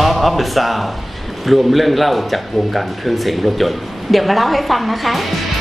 Talk of the Sound รวมเรื่องเล่าจากวงการเครื่องเสียงรถยนต์ เดี๋ยวมาเล่าให้ฟังนะคะ「